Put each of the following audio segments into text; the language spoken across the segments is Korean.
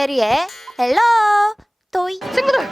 베리의 헬로 토이 친구들!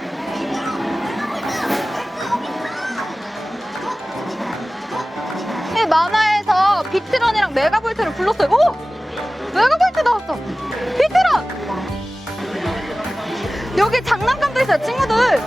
이 만화에서 비트런이랑 메가볼트를 불렀어요. 오! 메가볼트 나왔어. 비트런! 여기 장난감도 있어요, 친구들.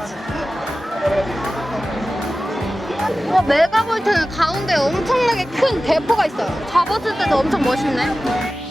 와, 메가볼트는 가운데 엄청나게 큰 대포가 있어요. 잡았을 때도 엄청 멋있네.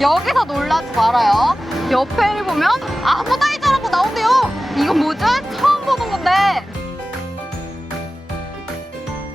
여기서 놀라지 말아요. 옆에를 보면 아무 다이저라고 나온대요. 이건 뭐죠? 처음 보는 건데.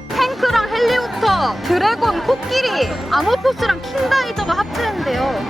탱크랑 헬리콥터, 드래곤, 코끼리, 아모포스랑 킹다이저가 합체했는데요.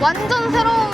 완전 새로운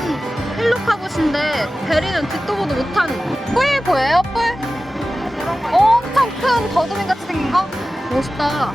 헬로카봇인데 베리는 듣도 보도 못한 뿔 보여요? 뿔? 엄청 큰 더듬이 같이 생긴 거? 멋있다.